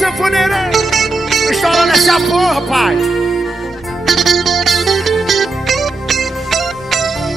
sanfoneiro. Estourando essa porra, pai.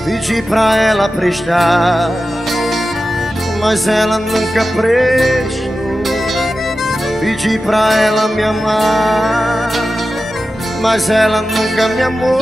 Pedi pra ela prestar, mas ela nunca prestou. Pedi pra ela me amar, mas ela nunca me amou.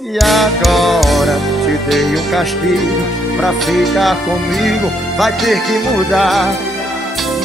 E agora te dei um castigo pra ficar comigo, vai ter que mudar.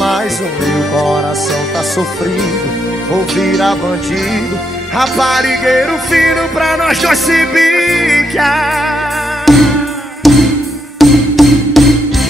Mas o meu coração tá sofrido, vou virar bandido. Raparigueiro fino pra nós dois se bicar.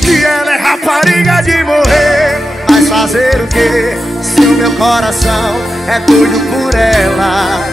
Que ela é rapariga de morrer. Mas fazer o que se o meu coração é doido por ela?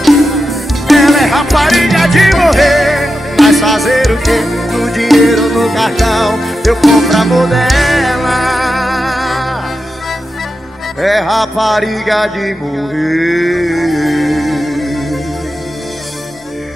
Ela é rapariga de morrer. Mas fazer o que? No dinheiro no cartão eu compro a modela. É rapariga de morrer.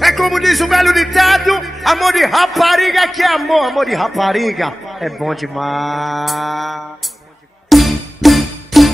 É como diz o velho ditado: amor de rapariga que é amor, amor de rapariga é bom demais.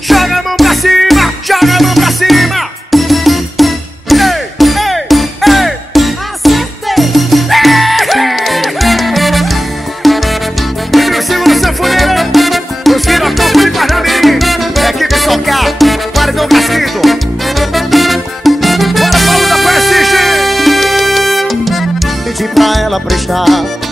Joga a mão pra cima, joga a mão pra cima.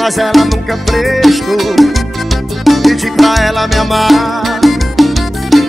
Mas ela nunca prestou. Pedi pra ela me amar,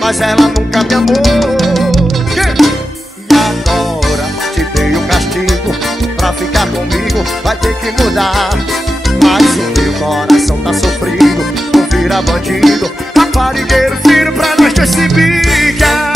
mas ela nunca me amou. E agora te dei um castigo pra ficar comigo, vai ter que mudar. Mas o meu coração tá sofrido, vou virar bandido. Raparigueiro fino pra nós dois se bica.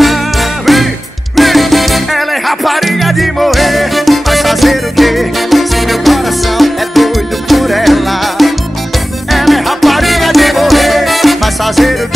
Ela é rapariga de morrer. Mas fazer o que se meu coração é doido por ela? Ela é rapariga de morrer. Mas fazer o que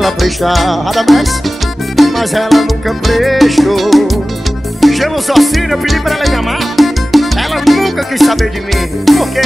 ela prestar nada mais Mas ela nunca prestou Chama o Ossino, eu pedi pra ela me amar. Ela nunca quis saber de mim. Por quê?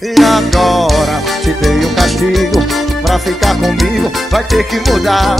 E agora te dei um castigo Pra ficar comigo vai ter que mudar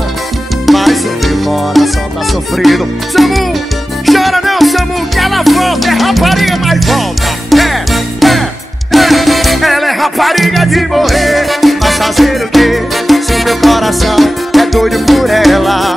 Mas o meu coração tá sofrido Samu, chora não, Samu, que ela volta. É rapariga, mas volta. É, é, é. Ela é rapariga de morrer. Mas fazer o meu coração é doido por ela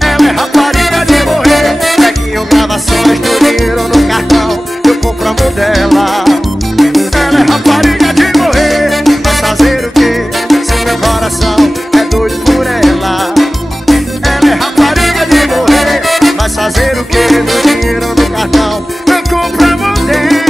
Ela é rapariga de morrer é Peguinho gravações do dinheiro no cartão Eu compro a mão dela Ela é rapariga de morrer vai fazer o que? Se meu coração é doido por ela Ela é rapariga de morrer vai fazer o que? Do dinheiro no cartão Eu compro a mão dela